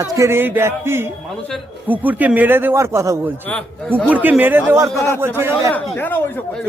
আজকের এই ব্যক্তি মানুষের কুকুরকে মেরে দেওয়ার কথা বলছে। কুকুরকে মেরে দেওয়ার কথা বলছে এই ব্যক্তি।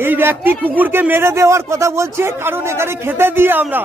এই ব্যক্তি কুকুরকে মেরে দেওয়ার কথা বলছে কারণ এখানে খেতে দিই আমরা।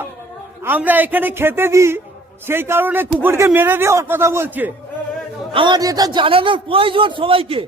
আমরা এখানে খেতে দিই সেই কারণে কুকুরকে মেরে দেওয়ার কথা বলছে। আমার এটা জানানোর প্রয়োজন সবাইকে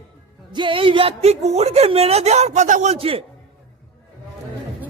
যে এই ব্যক্তি কুকুরকে মেরে দেওয়ার কথা বলছে।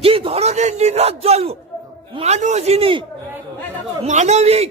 কি ধরনের নির্লজ্জ মানুষ ইনি? মানবিক!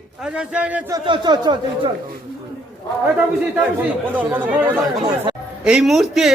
এই মুহূর্তে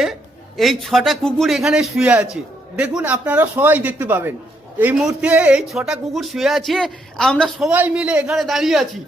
এই ছটা কুকুর এখানে শুয়ে আছে। দেখুন আপনারা সবাই দেখতে পাবেন। এই মুহূর্তে এই ছটা কুকুর শুয়ে আছে। আমরা সবাই মিলে এখানে দাঁড়িয়ে আছি।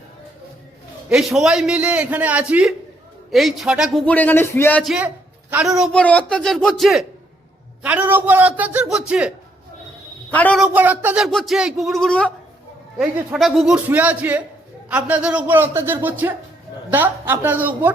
এই সবাই মিলে এখানে আছি। এই ছটা কুকুর এখানে শুয়ে আছে। কারোর ওপর অত্যাচার করছে। কারোর ওপর অত্যাচার করছে। কারোর ওপর অত্যাচার করছে এই কুকুরগুলো। এই যে ছটা কুকুর শুয়ে আছে আপনাদের উপর অত্যাচার করছে? দা আপনাদের উপর?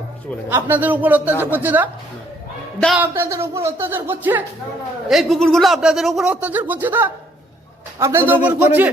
আপনাদের উপর অত্যাচার করছে দা? দা আপনাদের উপর অত্যাচার করছে? এই কুকুরগুলো আপনাদের উপর অত্যাচার করছে দা? আপনাদের উপর করছে?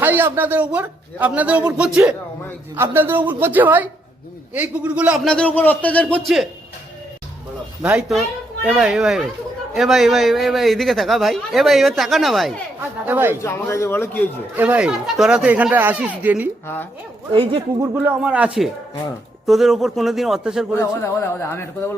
ভাই আপনাদের উপর আপনাদের উপর করছে? আপনাদের উপর করছে ভাই? এই কুকুরগুলো আপনাদের উপর অত্যাচার করছে? ভাই তো এ ভাই এ ভাই ভাই। এ ভাই ভাই এ ভাই এদিকে থাকা ভাই। এ ভাই এবার টাকা না ভাই? এ ভাই। আমার কাছে বলো কি হয়েছে এ ভাই তোরা তো এখানটায় আসিস ডেনি হ্যাঁ এই যে কুকুরগুলো আমার আছে হ্যাঁ। তোদের উপর কোনোদিন অত্যাচার করেছে।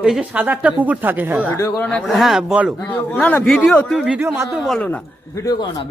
এই যে সাত আটটা কুকুর থাকে হ্যাঁ। ভিডিও করো না হ্যাঁ বলো। না না ভিডিও তুই ভিডিও মাধ্যমে বলো না। ভিডিও করো না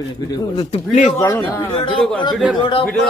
প্লিজ বলো না। ভিডিও করো ভিডিও ভিডিও